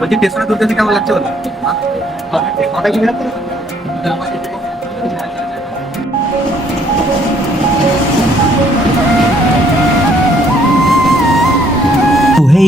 বলছি তুলতে এসে কেমন লাগছে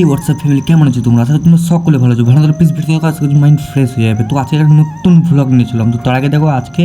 হোয়াটসঅ্যাপ ফ্যামিলি কেমন আছো তোমরা? আশা করি তোমরা সকলে ভালো আছো। ভালো প্লিজ ভিডিও দেখো আজকে মাইন্ড ফ্রেশ হয়ে যাবে। তো আজকে একটা নতুন ভ্লগ নিয়েছিলাম তো তার আগে দেখো আজকে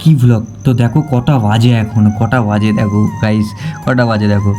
কী ভ্লগ তো দেখো কটা বাজে এখন। কটা বাজে দেখো গাইস কটা বাজে দেখো?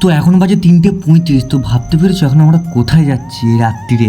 তো এখন বাজে তিনটে পঁয়ত্রিশ, তো ভাবতে পেরেছ এখন আমরা কোথায় যাচ্ছি এই রাত্রিরে?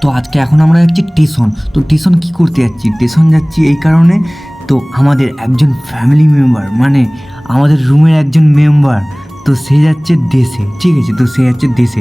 তো আজকে এখন আমরা যাচ্ছি স্টেশন তো স্টেশন কি করতে যাচ্ছি? স্টেশন যাচ্ছি এই কারণে, তো আমাদের একজন ফ্যামিলি মেম্বার মানে আমাদের রুমের একজন মেম্বার তো সে যাচ্ছে দেশে, ঠিক আছে? তো সে যাচ্ছে দেশে।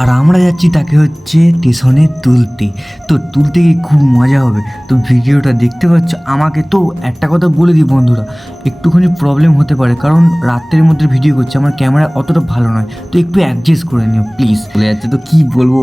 আর আমরা যাচ্ছি তাকে হচ্ছে স্টেশনে তুলতে। তো তুলতে গিয়ে খুব মজা হবে। তো ভিডিওটা দেখতে পাচ্ছ, আমাকে তো একটা কথা বলে দিই বন্ধুরা, একটুখানি প্রবলেম হতে পারে। কারণ রাত্রের মধ্যে ভিডিও করছি, আমার ক্যামেরা অতটা ভালো নয়। তো একটু অ্যাডজাস্ট করে নিও প্লিজ চলে যাচ্ছে তো কী বলব?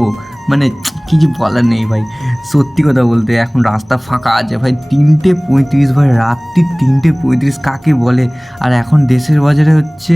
মানে কিছু বলার নেই ভাই। সত্যি কথা বলতে এখন রাস্তা ফাঁকা আছে ভাই। তিনটে পঁয়ত্রিশ ভাই, রাত্রি তিনটে পঁয়ত্রিশ কাকে বলে? আর এখন দেশের বাজারে হচ্ছে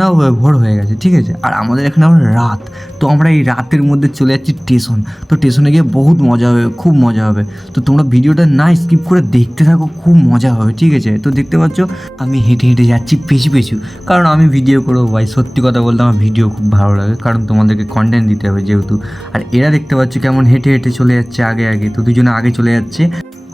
না, ভোর হয়ে গেছে, ঠিক আছে? আর আমাদের এখানে আবার রাত। তো আমরা এই রাতের মধ্যে চলে যাচ্ছি স্টেশন। তো স্টেশনে গিয়ে বহুত মজা হবে, খুব মজা হবে। তো তোমরা ভিডিওটা না স্কিপ করে দেখতে থাকো, খুব মজা হবে, ঠিক আছে? তো দেখতে পাচ্ছ, আমি হেঁটে হেঁটে যাচ্ছি পেছু পেছু। কারণ আমি ভিডিও করব ভাই। সত্যি কথা বলতে আমার ভিডিও খুব ভালো লাগে, কারণ তোমাদেরকে কন্টেন্ট দিতে হবে যেহেতু। আর এরা দেখতে পাচ্ছ কেমন হেঁটে হেঁটে চলে যাচ্ছে আগে আগে। তো দুজনে আগে চলে যাচ্ছে।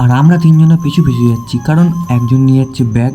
আর আমরা তিনজনে পিছু পিছু যাচ্ছি, কারণ একজন নিয়ে যাচ্ছে ব্যাগ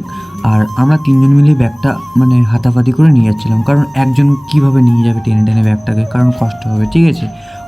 আর আমরা তিনজন মিলে ব্যাগটা মানে হাতাপাতি করে নিয়ে যাচ্ছিলাম। কারণ একজন কীভাবে নিয়ে যাবে টেনে টেনে ব্যাগটাকে? কারণ কষ্ট হবে, ঠিক আছে?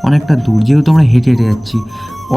অনেকটা দূর, যেহেতু আমরা হেঁটে হেঁটে যাচ্ছি।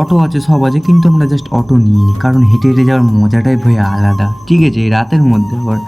অটো আছে, সব আছে, কিন্তু আমরা জাস্ট অটো নিই কারণ হেঁটে হেঁটে যাওয়ার মজাটাই ভাই আলাদা, ঠিক আছে? রাতের মধ্যে আবার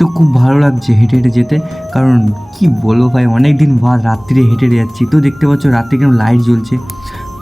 তো খুব ভালো লাগছে হেঁটে হেঁটে যেতে। কারণ কি বলব ভাই অনেক দিন বাদ রাত্রিরে হেঁটে হেঁটে যাচ্ছি। তো দেখতে পাচ্ছ রাত্রে কেন লাইট জ্বলছে।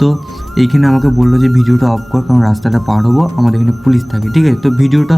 তো এইখানে আমাকে বলল যে ভিডিওটা অফ কর, কারণ রাস্তাটা পার হব, আমাদের এখানে পুলিশ থাকে, ঠিক আছে? তো ভিডিওটা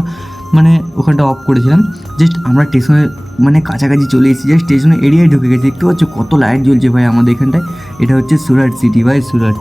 মানে ওখানটা অফ করেছিলাম। জাস্ট আমরা স্টেশনে মানে কাছাকাছি চলে এসেছি জাস্ট স্টেশনের এরিয়ায় ঢুকে গেছি। দেখতে পাচ্ছ কত লাইট জ্বলছে ভাই আমাদের এখানটায়। এটা হচ্ছে সুরাট সিটি ভাই সুরাট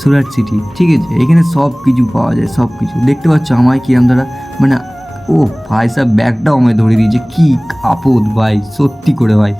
সুরাট সিটি ঠিক আছে? এখানে সব কিছু পাওয়া যায় সব কিছু দেখতে পাচ্ছ আমায় কিরম দ্বারা মানে ও ভাই সাহেব ব্যাগটাও আমায় ধরে দিয়েছে। কী আপদ ভাই সত্যি করে ভাই।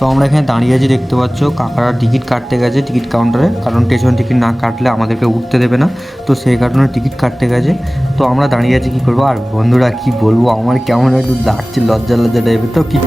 তো আমরা এখানে দাঁড়িয়ে আছি, দেখতে পাচ্ছ। কাকারা টিকিট কাটতে গেছে টিকিট কাউন্টারে কারণ স্টেশন টিকিট না কাটলে আমাদেরকে উঠতে দেবে না। তো সেই কারণে টিকিট কাটতে গেছে। তো আমরা দাঁড়িয়ে আছি কী করব? আর বন্ধুরা, কি বলব? আমার কেমন একটু লাগছে, লজ্জা লজ্জা টাইপের তো কি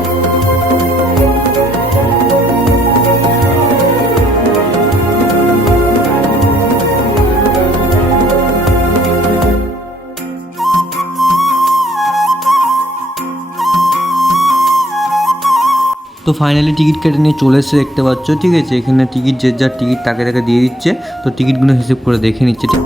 তো ফাইনালি টিকিট কেটে নিয়ে চলে এসে দেখতে পাচ্ছ, ঠিক আছে? এখানে টিকিট যে যার টিকিট তাকে তাকে দিয়ে দিচ্ছে। তো টিকিটগুলো হিসেব করে দেখে নিচ্ছে, ঠিক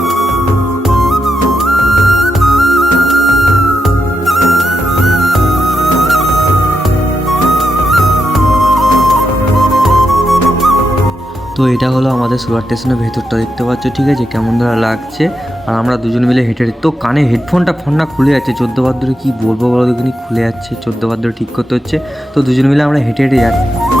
তো এটা হলো আমাদের সোলার স্টেশনের ভেতরটা, দেখতে পাচ্ছ? ঠিক আছে? কেমন ধরা লাগছে? আর আমরা দুজন মিলে হেঁটে তো কানে হেডফোনটা ফোনটা খুলে যাচ্ছে। চোদ্দ বার ধরে কী বলব বলো দেখিনি খুলে যাচ্ছে। চোদ্দ বার ধরে ঠিক করতে হচ্ছে। তো দুজন মিলে আমরা হেঁটে হেঁটে যাচ্ছি।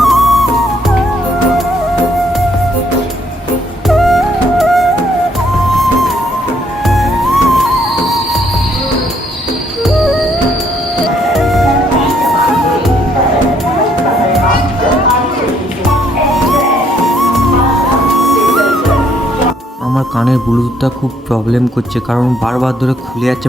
আমার কানের ব্লুটুথটা খুব প্রবলেম করছে কারণ বারবার ধরে খুলে যাচ্ছে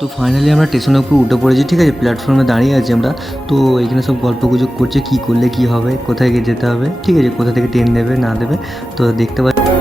তো ফাইনালি আমরা স্টেশনের উপর উঠে পড়েছি, ঠিক আছে? প্ল্যাটফর্মে দাঁড়িয়ে আছি আমরা। তো এখানে সব গল্প গুজব করছে, কী করলে কী হবে, কোথায় গিয়ে যেতে হবে, ঠিক আছে? কোথা থেকে ট্রেন দেবে না দেবে? তো দেখতে পাচ্ছি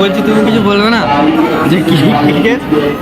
বলছি, তুমি কিছু বলবে না? যে কি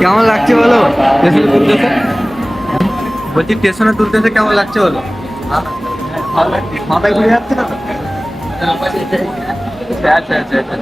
কেমন লাগছে বলো? বলছি, স্টেশনে তুলতেছে কেমন লাগছে বলো? মাথায় ঘুরে যাচ্ছে না আচ্ছা আচ্ছা আচ্ছা।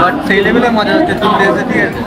বাট সেই লেভেলে মজা হচ্ছে তুলতে এসে ঠিক আছে?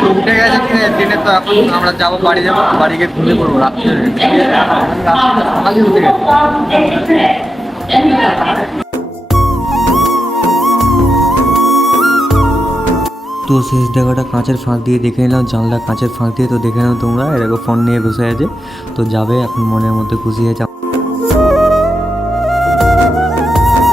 তো উঠে গেছে, ঠিক আছে তো এখন আমরা যাব, বাড়ি যাব, বাড়ি গিয়ে পড়ব, রাত্রে তো শেষ দেখাটা কাঁচের ফাঁক দিয়ে দেখে নিলাম, জানলা কাঁচের ফাঁক দিয়ে, তো দেখে নাও তোমরা এরকম ফোন নিয়ে বসে আছে, তো যাবে, এখন মনের মধ্যে খুশি আছে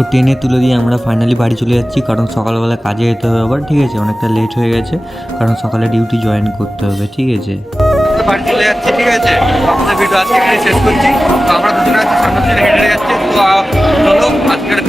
তো ট্রেনে তুলে দিয়ে আমরা ফাইনালি বাড়ি চলে যাচ্ছি। কারণ সকালবেলা কাজে যেতে হবে আবার, ঠিক আছে? অনেকটা লেট হয়ে গেছে। কারণ সকালে ডিউটি জয়েন করতে হবে, ঠিক আছে? বাড়ি চলে ঠিক আছে? শেষ করছি।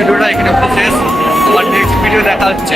ভিডিওটা এখানে দেখা হচ্ছে।